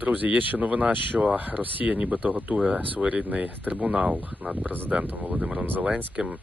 Друзі, є ще новина, що Росія нібито готує своєрідний трибунал над президентом Володимиром Зеленським.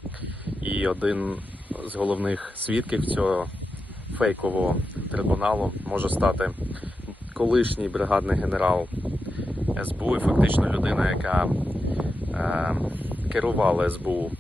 І один з головних свідків цього фейкового трибуналу може стати колишній бригадний генерал СБУ, і фактично людина, яка е, керувала СБУ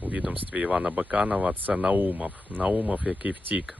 у відомстві Івана Баканова. Це Наумов. Наумов, який втік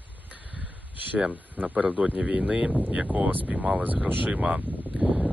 ще напередодні війни, якого спіймали з грошима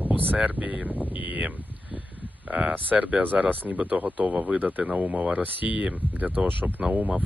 у Сербії, і е, Сербія зараз нібито готова видати Наумова Росії для того, щоб Наумов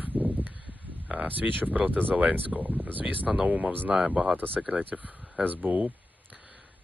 е, свідчив проти Зеленського. Звісно, Наумов знає багато секретів СБУ.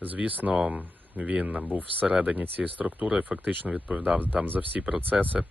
Звісно, він був всередині цієї структури фактично відповідав там за всі процеси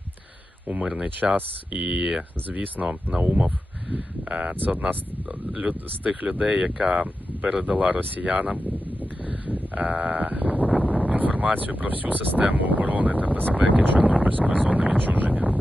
у мирний час. І, звісно, Наумов е, це одна з, тих людей, яка передала росіянам інформацію про всю систему оборони та безпеки Чорнобильської зони відчуження.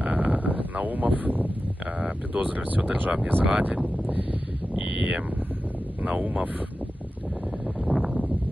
Е, Наумов е, підозрюється у державній зраді, і Наумов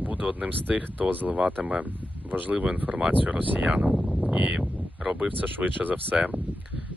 буде одним з тих, хто зливатиме важливу інформацію росіянам. І робив це швидше за все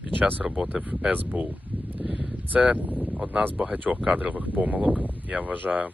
під час роботи в СБУ. Це одна з багатьох кадрових помилок, я вважаю,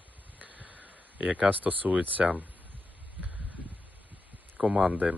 яка стосується команди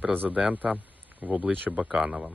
президента в обличчі Баканова.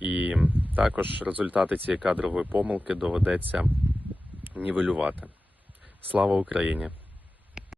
І також результати цієї кадрової помилки доведеться нівелювати. Слава Україні!